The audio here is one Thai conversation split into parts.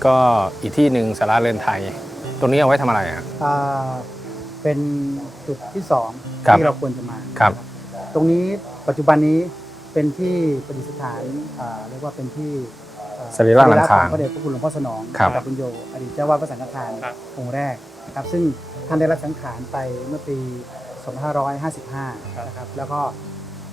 นี่ก็อีกที่หนึ่งสาราเรือนไทย ตรงนี้เอาไว้ทำอะไรอะ อ่าเป็นจุดที่สองครับที่เราควรจะมาครับ ตรงนี้ปัจจุบันนี้เป็นที่ประดิษฐานอ่าเรียกว่าเป็นที่อ่าสรีระสังขารของพระเดชพระคุณหลวงพ่อสนองครับ กับคุณโยอดีตเจ้าวาดพระสังฆทานครับ องค์แรกนะครับซึ่งท่านได้รับสังขารไปเมื่อปี 2555 นะครับแล้วก็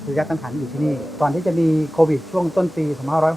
คือยักษ์สังขารอยู่ที่นี่ตอนที่จะมีโควิดช่วงต้นปี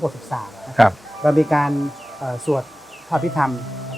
2563นะครับ เรามีการเอ่อสวด พระพิธรรม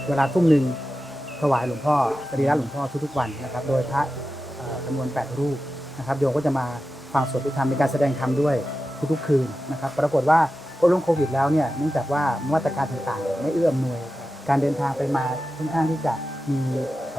เวลาทุ่มหนึ่งถวายหลวงพ่อสรีระหลวงพ่อทุกๆวันนะครับ โดยพระเอ่อจำนวน 8 รูปนะครับโยมก็จะมาฟังสวดพิธรรมมีการแสดงธรรมด้วยทุกๆคืนนะครับ ปรากฏว่าพอลงโควิดแล้วเนี่ยเนื่องจากว่ามาตรการต่างๆ ไม่เอื้ออำนวย การเดินทางไปมาค่อนข้างที่จะมี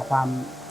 ความ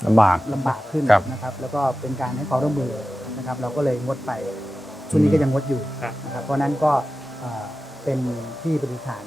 ลำบากลำบากขึ้นครับนะครับ แล้วก็เป็นการให้ความร่วมมือนะครับ เราก็เลยงดไปช่วงนี้ก็ยังงดอยู่ครับนะครับเพราะฉะนั้นก็เอ่อเป็นที่ประดิษฐาน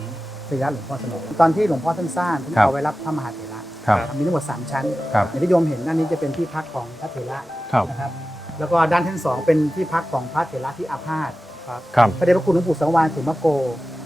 สรีระหลวงพ่อสนองตอนที่หลวงพ่อท่านสร้างท่านครับเอาไว้รับพระมหาเถระครับมีทั้งหมดสามชั้นครับอย่างที่โยมเห็นด้านนี้จะเป็นที่พักของพระเถระครับ นะครับแล้วก็ด้านที่สองเป็นที่พักของพระเถระที่อาพาธครับพระเดชพระคุณหลวงปู่สังวานเถมโก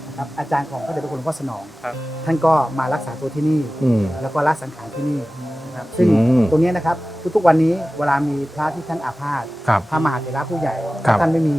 นะครับอาจารย์ของพระเดชพระคุณหลวงพ่อสนองครับ ท่านก็มารักษาตัวที่นี่ อืม แล้วก็ละสังขารที่นี่นะครับซึ่งอืม ตรงเนี้ยนะครับทุกๆวันนี้เวลามีพระที่ท่านอาพาธครับ พระมหาเถระผู้ใหญ่ครับ ท่านไม่มี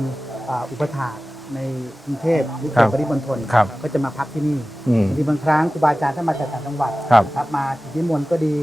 อ่าอุปถาก ในกรุงเทพหรือครัเขบตปริมณฑลครับก็จะมาพักที่นี่อืมบางทีบางครั้งครูบาอาจารย์ท่านมาจากต่างจังหวัดครับครับมากิจนิมนต์ก็ดี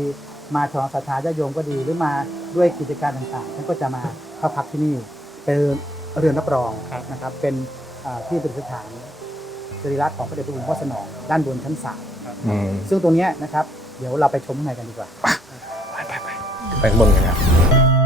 มาฉลองศรัทธาญาติโยมก็ดีหรือมาด้วยกิจการต่างๆท่านก็จะมาเข้าพักที่นี่เป็นเรือนรับรองครับนะครับ เป็นอ่าที่ประดิษฐานสรีระของพระเดชพระคุณพ่อสนองด้านบนชั้นสามอืมซึ่งตรงเนี้ยนะครับ เดี๋ยวเราไปชมข้างในกันดีกว่า ไปไปไปไปข้างบนกันครับ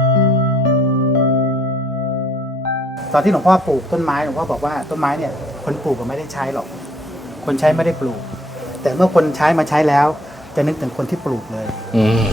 ตอนที่หลวงพ่อปลูกต้นไม้หลวงพ่อบอกว่าต้นไม้เนี่ย คนปลูกก็ไม่ได้ใช้หรอก คนใช้ไม่ได้ปลูก แต่เมื่อคนใช้มาใช้แล้ว จะนึกถึงคนที่ปลูกเลย อืม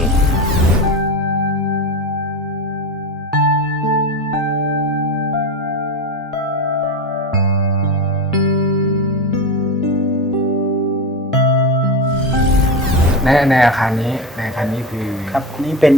ในในอาคารนี้ในอาคารนี้คือครับนี่เป็น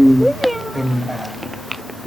เป็นเอ่อ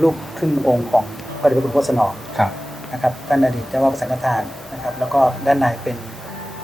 ลูกครึ่งองค์ของพระเดชพระคุณพ่อสนอง ครับ นะครับท่านอดีตเจ้าวาดพระสังฆทานนะครับ แล้วก็ด้านในเป็น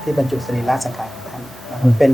ที่บรรจุสรีระสังขารของท่านนะครับเป็น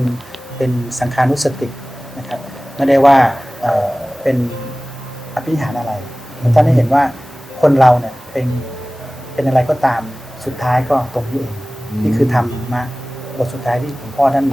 เป็นสังขานุสตินะครับ ไม่ได้ว่าเอ่อเป็นอภิหารอะไรท่านได้เห็นว่าคนเราเนี่ยเป็นเป็นอะไรก็ตามสุดท้ายก็ตรงนี้เอง นี่คือธรรมะบทสุดท้ายที่หลวงพ่อท่าน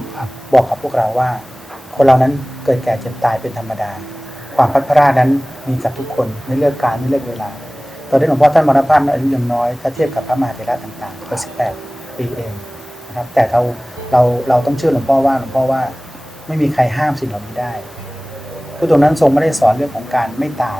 บอกกับพวกเราว่า คนเรานั้นเกิดแก่เจ็บตายเป็นธรรมดา ความพัดพลาดนั้นมีกับทุกคนไม่เลือกการไม่เลือกเวลา ตอนที่หลวงพ่อท่านมรณภาพอายุยังน้อยถ้าเทียบกับพระมหาเถระต่างๆก็18ปีเองนะครับ แต่เราเราเราต้องเชื่อหลวงพ่อว่าหลวงพ่อว่าไม่มีใครห้ามสิ่งเหล่านี้ได้ ผู้ตรงนั้นทรงไม่ได้สอนเรื่องของการไม่ตาย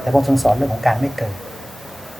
แต่พระองค์ทรงสอนเรื่องของการไม่เกิด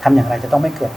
ทำอย่างไรจะต้องไม่เกิด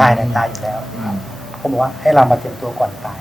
ตายเนี่ยตายอยู่แล้วเขาบอกว่าให้เรามาเตรียมตัวก่อนตาย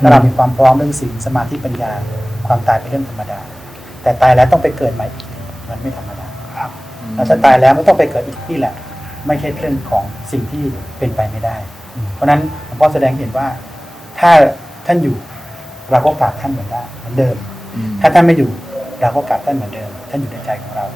ถ้าเรามีความพร้อมเรื่องศีลสมาธิปัญญา ความตายเป็นเรื่องธรรมดา แต่ตายแล้วต้องไปเกิดใหม่มันไม่ธรรมดา แล้วถ้าตายแล้วไม่ต้องไปเกิดอีกนี่แหละ ไม่ใช่เรื่องของสิ่งที่เป็นไปไม่ได้ เพราะฉะนั้นหลวงพ่อแสดงเห็นว่า ถ้าท่านอยู่เราก็กราบท่านเหมือนได้เหมือนเดิม ถ้าท่านไม่อยู่เราก็กราบท่านเหมือนเดิม ท่านอยู่ในใจของเรา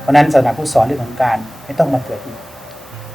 เพราะฉะนั้นศาสนาพุทธสอนเรื่องของการไม่ต้องมาเกิดอีก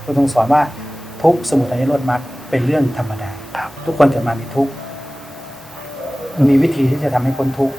พระทรงสอนว่าทุกข์สมุทัยนิโรธมรรคเป็นเรื่องธรรมดาทุกคนเกิดมามีทุกข์มีวิธีที่จะทำให้พ้นทุกข์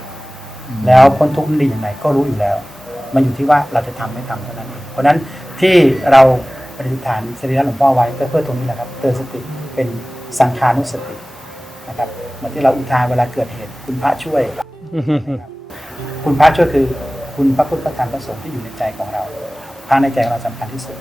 แล้วพ้นทุกข์นั้นดีอย่างไรก็รู้อยู่แล้ว มันอยู่ที่ว่าเราจะทำไม่ทำเท่านั้นเองเพราะฉะนั้นที่เราปฏิฐานสรีระหลวงพ่อไว้ก็เพื่อตรงนี้แหละครับเตือนสติเป็นสังขานุสตินะครับเหมือนที่เราอุทานเวลาเกิดเหตุ คุณพระช่วยนะครับคุณพระช่วยคือคุณพระพุทธพระธรรมพระสงฆ์ที่อยู่ในใจของเราพระในใจของเราสำคัญที่สุด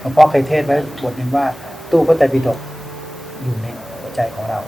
หลวงพ่อเคยเทศน์ไว้บทหนึ่งว่า ตู้พระไตรปิฎกอยู่ในหัวใจของเรา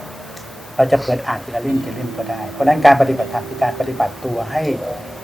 เราจะเปิดอ่านทีละเล่มทีละเล่มก็ได้ เพราะฉะนั้นการปฏิบัติธรรมคือการปฏิบัติตัวให้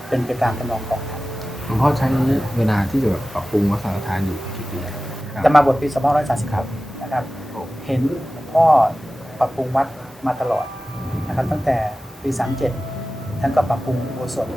เป็นไปตามทำนองของธรรมห ลวงพ่อใช้เวลาที่จะแบบปรับปรุงวัดสังฆทานอยู่กี่ปีครับ จะมาบทปี2530นะครับเห็นหลวงพ่อปรับปรุงวัดมาตลอดนะครับ ตั้งแต่ปี 37 ท่านก็ปรับปรุงอุโบสถ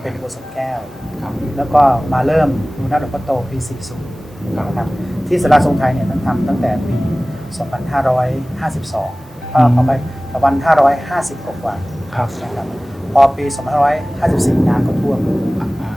เป็นอุโบสถแก้ว ครับแล้วก็มาเริ่มดูหน้าหลวงพ่อโตปี 40 ครับนะครับ ที่สาราทรงไทยเนี่ยท่านทำตั้งแต่ปี 2552เอ่ออืมขอไป2550กว่าๆครับ นะครับพอปี 2554 น้ำก็ท่วม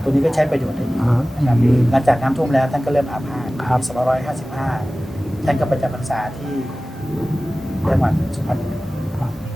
ตัวนี้ก็ใช้ประโยชน์ได้ดีนะครับหลังจากน้ำท่วมแล้วท่านก็เริ่มอาพาธครับปี2555ท่านก็ประจำพรรษาที่จังหวัดสุพรรณบุรี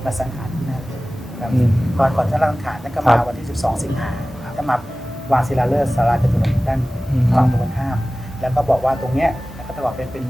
มาสังขารที่นั่นแล้ครับอืมก่อนก่อนจะร่างฐานท่านก็ครัมาบวันที่12สิงหาท่านมาวางศิลาฤกษ์ศาลาจตุรงค์ด้านอืมฝั่งตรงกันข้าม แล้วก็บอกว่าตรงเนี้ยแล้วก็ตลอดเป็นเป็น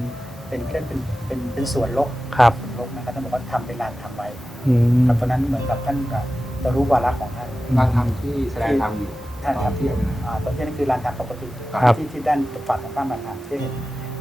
เป็นเป็นเป็นเป็นเป็นสวนรกครับสวนรกนะครับท่านบอกว่าทำเป็นลานทำไว้อืมครับตอนนั้นเหมือนกับท่านก็จะรู้วาระของท่านบางทำที่แสดงธรรมอยู่ ท่านตคอรันบเที่ยงนะอ่าตอนที่นั่นคือลานทำปกติครับ ที่ที่ด้านฝั่งตรงข้ามลานทำที่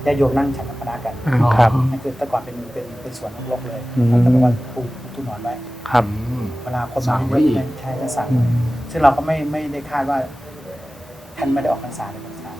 ญาติโยมนั่งฉันน้ำปนากันอ่าครับ นั่นคือแต่ก่อนเป็นเป็นเป็นสวนรกๆเลยอืมท่านบอกว่าปลูกปลูกต้นหนอนไว้ครับ อืม เวลาคนสั่มางไว้เยอีกอะๆใช่ท่านสั่งอืมซึ่งเราก็ไม่ไม่ได้คาดว่า ท่านไม่ได้ออกพรรษาในพรรษา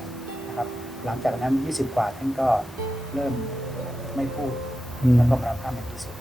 นะครับ หลังจากนั้น 20 กว่าท่านก็เริ่มไม่พูดอืม แล้วก็มรณภาพในที่สุด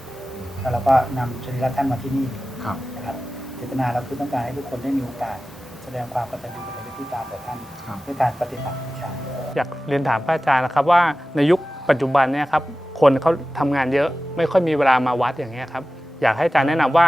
แล้วเราก็นำชนิรัตท่านมาที่นี่ครับ นะครับเจตนาเราคือต้องการให้ทุกคนได้มีโอกาส แสดงความกตัญญูกตเวทีตามต่อท่านครับ ด้วยการปฏิบัติบูชา อยากเรียนถามพระอาจารย์นะครับว่าในยุคปัจจุบันเนี่ยครับคนเขาทำงานเยอะไม่ค่อยมีเวลามาวัดอย่างเงี้ยครับ อยากให้อาจารย์แนะนำว่า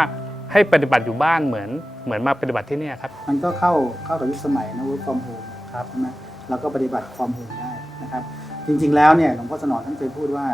ให้ปฏิบัติอยู่บ้านเหมือนเหมือนมาปฏิบัติที่เนี่ยครับ มันก็เข้าเข้ากับยุคสมัยนะ work from home ครับใช่ไหมเราก็ปฏิบัติ from home ได้นะครับ จริงๆแล้วเนี่ยหลวงพ่อสนองท่านเคยพูดว่า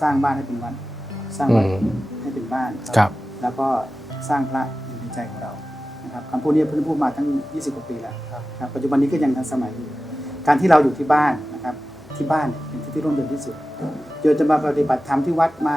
สร้างบ้านให้เป็นวัด สร้างวัดอืม ให้เป็นบ้านครับ แล้วก็สร้างพระอยู่ในใจของเรา นะครับคำพูดนี้เพิ่งพูดมาตั้ง 20 กว่าปีแล้วครับปัจจุบันนี้ก็ยังทันสมัยอยู่การที่เราอยู่ที่บ้านนะครับที่บ้านเนี่ยเป็นที่ที่ร่มเย็นที่สุดโยมจะมาปฏิบัติธรรมที่วัดมา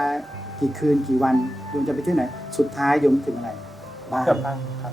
กี่คืนกี่วันโยมจะไปที่ไหน สุดท้ายโยมถึงอะไรบ้าน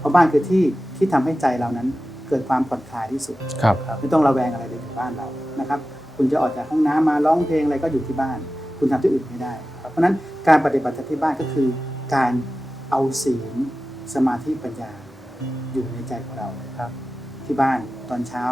เพราะบ้านคือที่ที่ทำให้ใจเรานั้นเกิดความผ่อนคลายที่สุดครับไม่ต้องระแวงอะไรเลยอยู่บ้านเรานะครับ คุณจะออกจากห้องน้ำมาร้องเพลงอะไรก็อยู่ที่บ้าน คุณทำที่อื่นไม่ได้ เพราะฉะนั้นการปฏิบัติที่บ้านก็คือการเอาศีลสมาธิปัญญา อยู่ในใจของเราครับ ที่บ้านตอนเช้า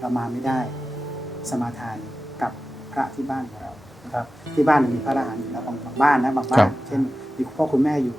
เรามาไม่ได้ สมาทานกับพระที่บ้านของเราครับ ที่บ้านมีพระอรหันต์อยู่แล้วบางบางบ้านนะบางบ้าครันบเช่น มีคุณพ่อคุณแม่อยู่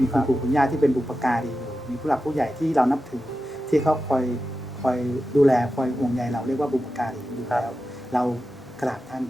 มีคุณปู่คุณย่าที่เป็นบุปการีอยู่มีผู้หลักผู้ใหญ่ที่เรานับถือที่เขาคอยคอยดูแลคอยห่วงใยเราเรียกว่าบุปการีอยู่แล้วเรากราบท่าน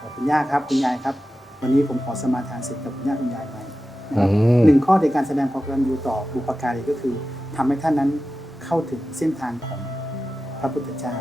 บอกคุณย่าครับคุณยายครับ วันนี้ผมขอสมาทานศีลกับคุณย่าคุณยายไหมนะครับอืม หนึ่งข้อในการแสดงความกตัญญูต่อบุปการีก็คือทำให้ท่านนั้นเข้าถึงเส้นทางของพระพุทธเจ้า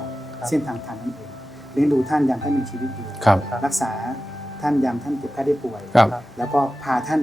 เส้นทางธรรมนั่นเองเลี้ยงดูท่านยามท่านมีชีวิตอยู่ครับรักษาท่านยามท่านเจ็บไข้ได้ป่วยครับแล้วก็พาท่าน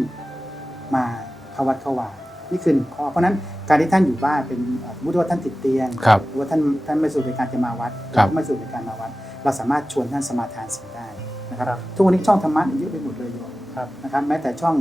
มาเข้าวัดเข้าวานี่คือหนึ่งข้อเพราะฉะนั้นการที่ท่านอยู่บ้านเป็นเอ่อสมมติว่าท่านติดเตียงครับหรือว่าท่านท่านไม่สะดวกในการจะมาวัดครับไม่สะดวกในการมาวัด เราสามารถชวนท่านสมาทานศีลได้นะครับครับ ทุกวันนี้ช่องธรรมะเยอะไปหมดเลยโยมครับนะครับแม้แต่ช่อง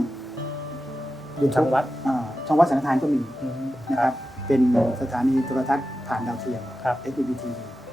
ยูทูทาบงวัด ช่องวัดสังฆทานก็มีอืมนะครับ เป็นสถานีโทรทัศน์ผ่านดาวเทียม ครับ SBT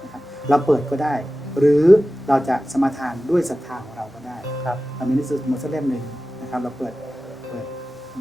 นะครับเราเปิดก็ได้ หรือเราจะสมาทานด้วยศรัทธาของเราก็ได้ ครับ เรามีหนังสือหมดสักเล่มหนึ่งนะครับ เราเปิดเปิด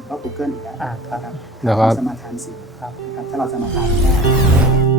ก็ Google อีกแล้วอ่าครับ นะครับแล้วก็ สมาทานศีลครับ นะครับถ้าเราสมาทานไม่ได้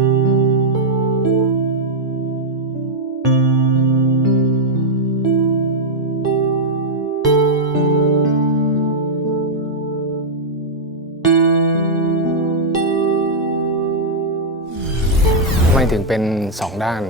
ำไมถึงเป็นสองด้าน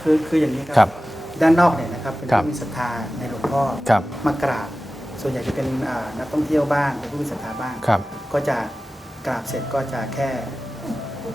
คือคืออย่างนี้คครัรับ ด้านนอกเนี่ยนะครับเป็นครับผู้มีศรัทธาในหลวงพ่อครับ มากราบ ส่วนใหญ่จะเป็นอ่านักท่องเที่ยวบ้างเป็นผู้มีศรัทธาบ้าง ครับ ก็จะกราบเสร็จก็จะแค่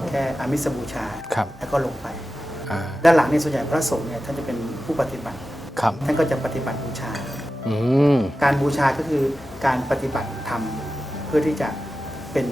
แค่อามิสบูชา ครับแล้วก็ลงไป อ่าด้านหลังเนี่ยส่วนใหญ่พระสงฆ์เนี่ยท่านจะเป็นผู้ปฏิบัติ ครับ ท่านก็จะปฏิบัติบูชา อืม การบูชาก็คือการปฏิบัติธรรมเพื่อที่จะเป็น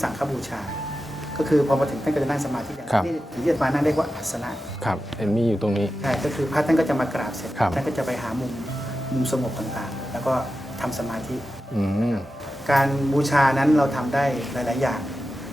สังฆบูชา ก็คือพอมาถึงท่านก็จะนั่งสมาธิอย่างครับ นี่ถึงจะมานั่งเรียกว่าอัสนะครับเห็นมีอยู่ตรงนี้ ใช่ก็คือพระท่านก็จะมากราบเสร็จครับ ท่านก็จะไปหามุมมุมสงบต่างๆ แล้วก็ทำสมาธิ อืม การบูชานั้นเราทำได้หลาย ๆ อย่าง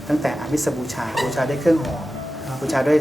ตั้งแต่อามิสบูชาบูชาด้วยเครื่องหอมครับบูชาด้วย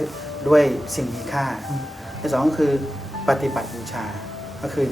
ด้วยสิ่งมีค่าอืมที่สองก็คือปฏิบัติบูชา ก็คือ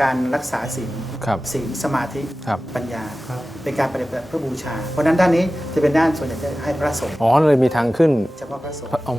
การรักษาศีลครับศีลสมาธิครับ ปัญญาครับเป็นการปฏิบัติเพื่อบูชา เพราะฉะนั้นด้านนี้จะเป็นด้านส่วนใหญ่จะให้พระสงฆ์อ๋อเลยมีทางขึ้นเฉพาะพระสงฆ์โอ้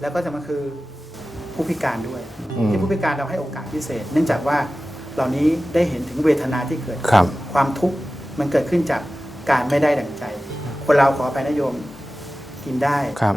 แล้วก็จะมาคือผู้พิการด้วยอืมที่ผู้พิการเราให้โอกาสพิเศษ เนื่องจากว่าเหล่านี้ได้เห็นถึงเวทนาที่เกิดครับความทุกข์มันเกิดขึ้นจากการไม่ได้ดั่งใจ คนเราขอไปนโยมกินได้ครับ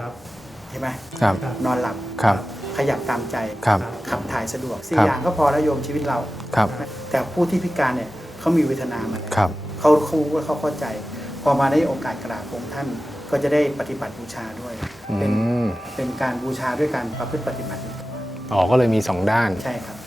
ใช่ไหมครับนอนหลับครับ ขยับตามใจ ครับขับถ่ายสะดวกสี่ครับ อย่างก็พอแล้วโยมชีวิตเรา ครับ แต่ผู้ที่พิการเนี่ยเขามีเวทนามาแล้วครับ เขาเขารู้ว่าเขาเข้าใจ พอมาได้โอกาสกราบองค์ท่านก็จะได้ปฏิบัติบูชาด้วย อืเป็นมเป็นการบูชาด้วยการประพฤติปฏิบัติ อ๋อก็เลยมีสองด้าน ใช่ครับ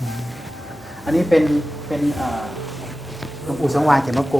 อันนี้เป็นเป็นเอ่อหลวงปู่สังวานเขมโก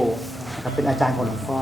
นะครับเป็นอาจารย์ของหลวงพ่อ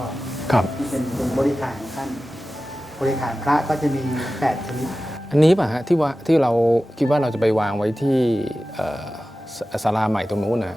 ครับ ที่เป็นเป็นบริขารของท่าน บริขารพระก็จะมีแปดชนิด อันนี้ป่ะฮะที่ว่าที่เราคิดว่าเราจะไปวางไว้ที่เอ่อศศาลาใหม่ตรงนู้นนะ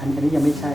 อันอันนี้ยังไม่ใช่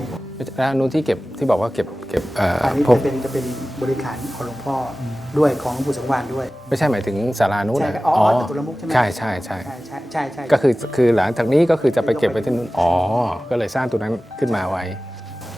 แล้วอันนู้นที่เก็บที่บอกว่าเก็บเก็บเอ่ออันนี้พวกจะเป็นจะเป็นบริขารของหลวงพ่ออด้วยของหลวงปู่สังวานด้วย ไม่ใช่หมายถึงศาลานู้นใช่นะครับอ๋อจตุรมุขใช่ไหม ใช่ใช่ใช่ ใช่ใช่ใช่ใช่ก็คือคือหลังจากนี้ก็คือจะไปเก็บไว้ที่นู้นอ๋อ ก็เลยสร้างตัวนั้นขึ้นมาไว้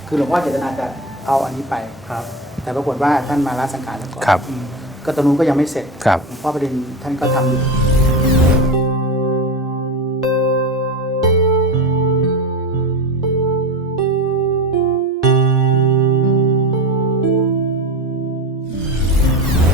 คือหลวงพ่อเจตนาจะเอาอันนี้ไป ครับ แต่ปรากฏว่าท่านมาละสังขารแล้วก่อนครับ อืม ก็ตรงนู้นก็ยังไม่เสร็จครับ หลวงพ่อประเด็นท่านก็ทำอยู่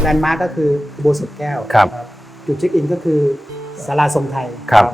แลนด์มาร์กก็คืออุโบสถแก้วครับจุดเช็คอินก็คือศาลาทรงไทยครับ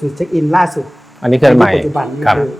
จุดเช็คอินล่าสุดอันนี้คืออันใหม่ในปัจจุบันนี้ครับ คือ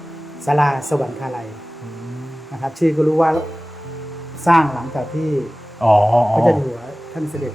ศาลาสวรรคาลัยนะครับ ชื่อก็รู้ว่าสร้างหลังจากที่อ๋อพระเจ้าอยู่หัว ท่านเสด็จ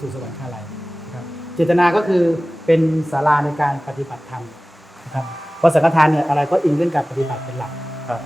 สู่สวรรคาลัยนะครับเจตนาก็คือเป็นศาลาในการปฏิบัติธรรมนะครับเพราะสังฆทานเนี่ยอะไรก็อิงเรื่องการปฏิบัติเป็นหลัก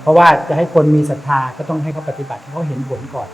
เพราะว่าจะให้คนมีศรัทธาก็ต้องให้เขาปฏิบัติให้เขาเห็นผลก่อน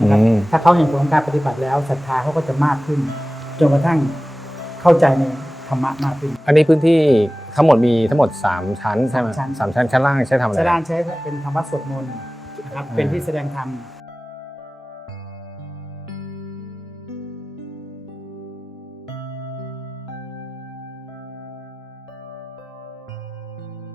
อืนะครับมถ้าเขาเห็นผลของการปฏิบัติแล้วศรัทธาเขาก็จะมากขึ้นจนกระทั่งเข้าใจในธรรมะมากขึ้น อันนี้พื้นที่ทั้งหมดมีทั้งหมด 3 ชั้นใช่ไหมสามชั้นสามชั้นชั้นล่างใช้ทำอะไรสดานใช้เป็นธรรมะสวดมนต์นะครับเป็นที่แสดงธรรม